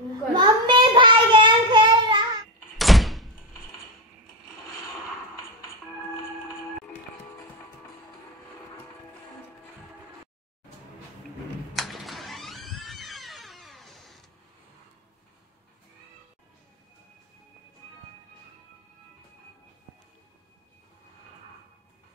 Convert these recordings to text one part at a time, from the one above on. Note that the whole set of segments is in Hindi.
मम्मी भाई गेम खेल रहा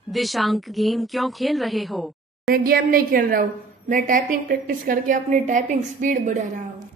दिशांक गेम क्यों खेल रहे हो? मैं गेम नहीं खेल रहा हूँ। मैं टाइपिंग प्रैक्टिस करके अपनी टाइपिंग स्पीड बढ़ा रहा हूँ।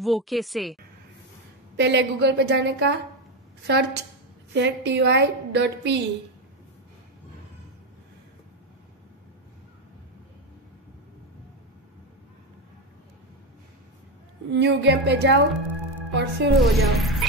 वो कैसे? पहले गूगल पे जाने का search set T Y dot P new game पे जाओ और शुरू हो जाओ।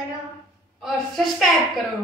करो और सब्सक्राइब करो।